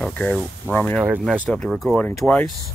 Okay, Romeo has messed up the recording twice.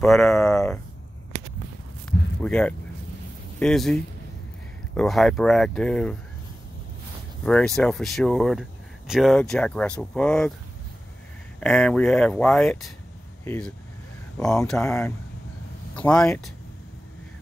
But uh we got Izzy, a little hyperactive, very self-assured, Jug, Jack Russell Pug. And we have Wyatt. He's a long time client,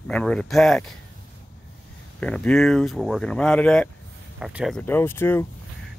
member of the pack, been abused. We're working him out of that. I've tethered those two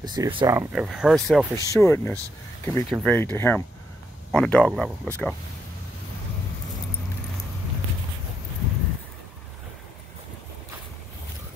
to see if some if her self-assuredness can be conveyed to him on a dog level. Let's go.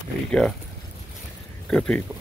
There you go. Good people.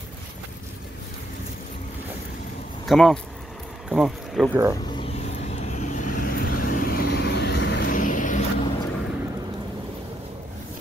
Come on. Come on. Good girl.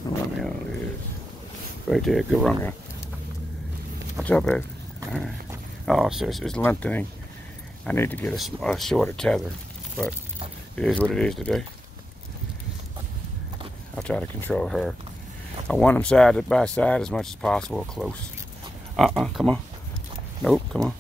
Romeo right there. Good Romeo. What's up, babe? All right. Oh, it's, it's lengthening. I need to get a, a shorter tether, but it is what it is today. I'll try to control her. I want them side by side as much as possible, close. Uh-uh, come on. Nope, come on.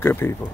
Good people.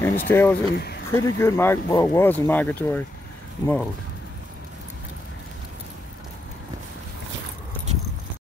And his tail is in pretty good, well, was in migratory mode.